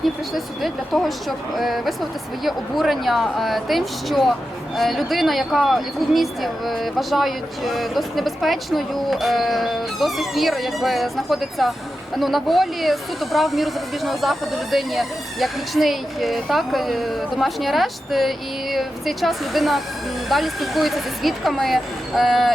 сьогодні прийшли сюди для того, щоб е, висловити своє обурення е, тим, що е, людина, яка яку в місті вважають досить небезпечною, до сих пір якби знаходиться ну на волі. Суд обрав міру запобіжного заходу людині як нічний е, так домашній арешт. І в цей час людина далі спілкується зі свідками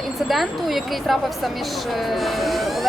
інциденту, який трапився між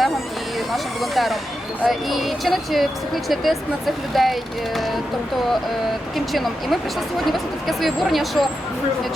Олегом і нашим волонтером. Е, І чинить е, психологічний тиск на цих людей, е, тобто таким чином. І ми прийшли сьогодні висловити таке своє обурення, що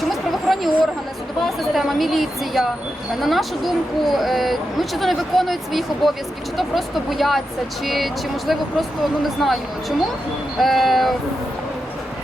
чомусь правоохоронні органи, судова система, міліція, на нашу думку, ну чи то не виконують своїх обов'язків, чи то просто бояться, чи, чи можливо просто ну не знаю чому.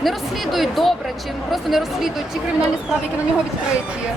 Не розслідують добре, чи просто не розслідують ті кримінальні справи, які на нього відкриті.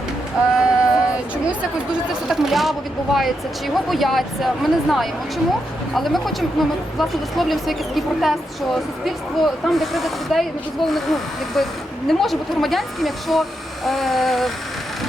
Чомусь якось дуже так мляво відбувається, чи його бояться. Ми не знаємо чому. Але ми хочемо, ну ми власне висловлюємо свій якийсь такий протест, що суспільство там, де криза людей, не дозволено, ну якби не може бути громадянським, якщо е,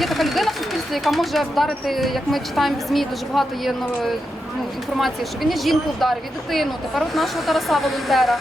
є така людина в суспільстві, яка може вдарити, як ми читаємо в ЗМІ, дуже багато є ну, ну, інформації, що він і жінку вдарив, і дитину. Тепер от нашого Тараса волонтера.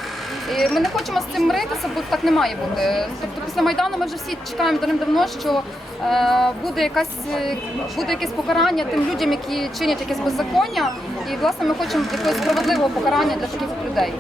І ми не хочемо з цим миритися, бо так не має бути. Тобто після майдану ми вже всі чекаємо давним-давно, що е, буде якась е, буде якесь покарання тим людям, які чинять якесь беззаконня. І власне ми хочемо якогось справедливого покарання для таких людей.